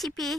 ชิปี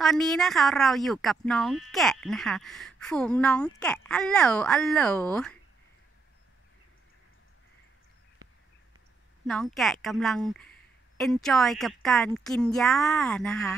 ตอนนี้นะคะเราอยู่กับน้องแกะนะคะ ฝูงน้องแกะอัลโหลอัลโหลน้องแกะกำลังเอนจอยกับการกินหญ้านะคะ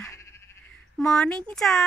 morning จ้า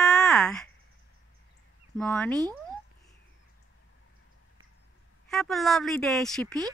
morning have a lovely day ชิปี